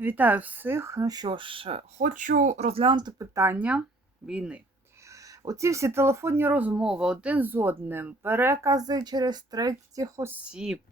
Вітаю всіх. Ну що ж, хочу розглянути питання війни. Оці всі телефонні розмови один з одним, перекази через третіх осіб.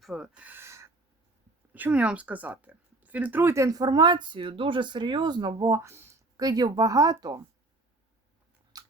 Що мені вам сказати? Фільтруйте інформацію дуже серйозно, бо кидів багато.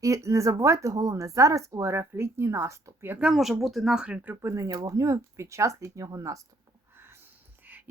І не забувайте головне, зараз у РФ літній наступ. Яке може бути нахрен припинення вогню під час літнього наступу?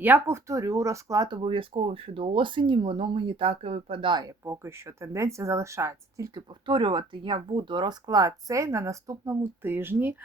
Я повторю розклад обов'язково щодо осені, воно мені так і випадає. Поки що тенденція залишається. Тільки повторювати я буду розклад цей на наступному тижні,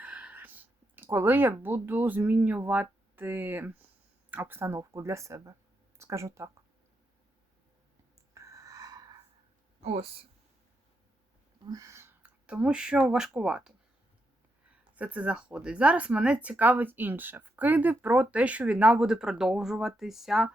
коли я буду змінювати обстановку для себе. Скажу так. Ось. Тому що важкувато. Все це заходить. Зараз мене цікавить інше. Вкиди про те, що війна буде продовжуватися.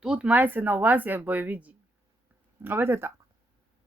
Тут мається на увазі бойові дії. Давайте так.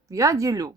Я ділю.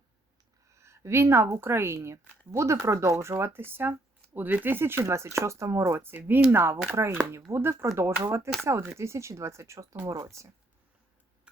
Війна в Україні буде продовжуватися у 2026 році. Війна в Україні буде продовжуватися у 2026 році.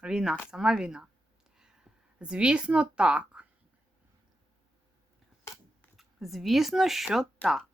Війна, сама війна. Звісно, так. Звісно, що так.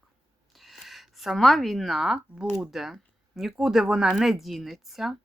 Сама війна буде, нікуди вона не дінеться,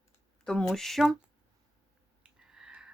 тому що.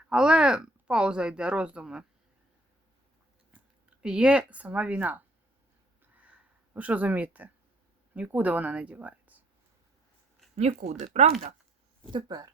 Але пауза йде, роздуми. Є сама війна. Ви що розумієте? Нікуди вона не дівається. Нікуди, правда? Тепер.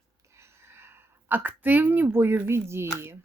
Активні бойові дії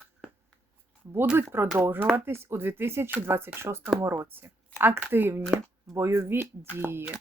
будуть продовжуватись у 2026 році. Активні бойові дії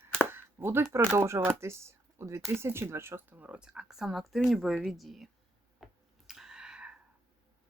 будуть продовжуватись у 2026 році. Саме активні бойові дії.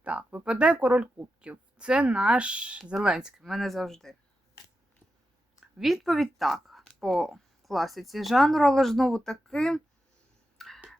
Так, випадає король кубків. Це наш Зеленський, в мене завжди. Відповідь так, по класиці жанру, але знову таки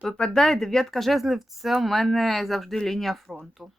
випадає дев'ятка жезлів, це у мене завжди лінія фронту.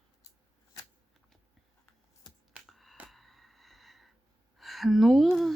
Ну,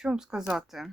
що вам сказати?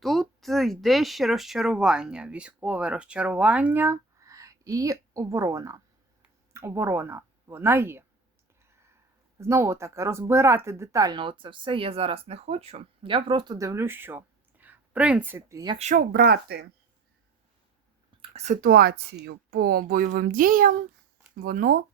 Тут йде ще розчарування, військове розчарування і оборона. Оборона, вона є. Знову таки, розбирати детально це все я зараз не хочу. Я просто дивлюсь, що. В принципі, якщо брати ситуацію по бойовим діям, воно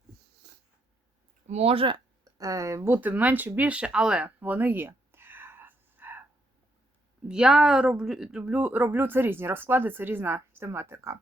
може бути менше більше, але вони є. Я роблю, роблю, роблю це різні розклади, це різна тематика.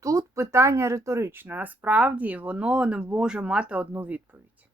Тут питання риторичне. Насправді воно не може мати одну відповідь.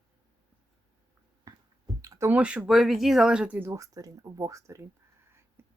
Тому що бойові дії залежать від двох сторін, обох сторін.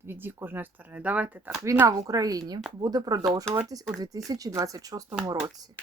Від дій кожної сторони. Давайте так. Війна в Україні буде продовжуватись у 2026 році.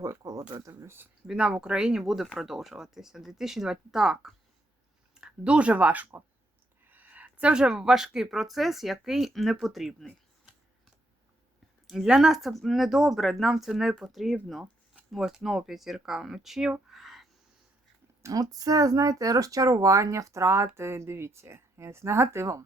Другою колодою дивлюсь. Війна в Україні буде продовжуватися. 2020... Так. Дуже важко. Це вже важкий процес, який не потрібний. Для нас це не добре, нам це не потрібно. Ось знову п'ятірка мечів. Оце, знаєте, розчарування, втрати, дивіться, з негативом.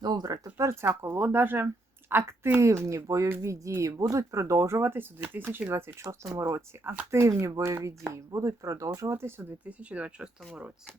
Добре, тепер ця колода же. Активні бойові дії будуть продовжуватись у 2026 році. Активні бойові дії будуть продовжуватись у 2026 році.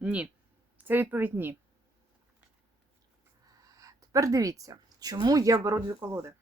Ні. Це відповідь ні. Тепер дивіться, чому я беру дві колоди.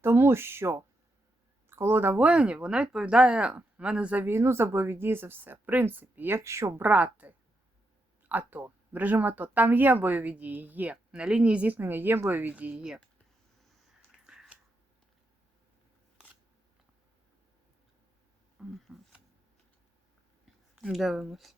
Тому що колода воїнів, вона відповідає в мене за війну, за бойові дії, за все. В принципі, якщо брати АТО, режим АТО, там є бойові дії, є. На лінії зіткнення є бойові дії, є. Дивимось.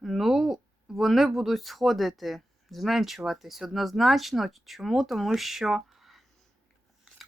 Ну, вони будуть сходити, зменшуватись однозначно. Чому? Тому що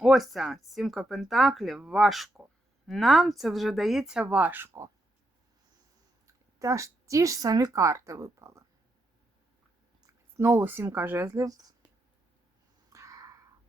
ось ця сімка пентаклів важко. Нам це вже дається важко. Та ті ж самі карти випали. Знову сімка жезлів.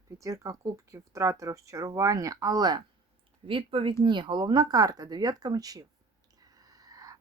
П'ятірка кубків, втрати розчарування. Але відповідь ні. Головна карта дев'ятка мечів.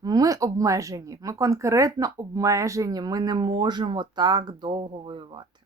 Ми обмежені, ми конкретно обмежені, ми не можемо так довго воювати.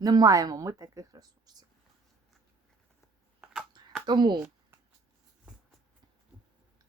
Не маємо ми таких ресурсів. Тому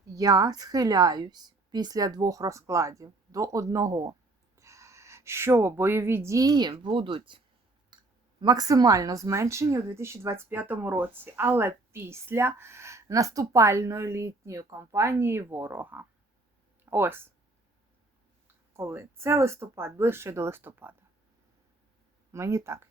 я схиляюсь після двох розкладів до одного, що бойові дії будуть максимально зменшені у 2025 році, але після наступальної літньої кампанії ворога. Ось. Коли? Це листопад, ближче до листопада. Мені так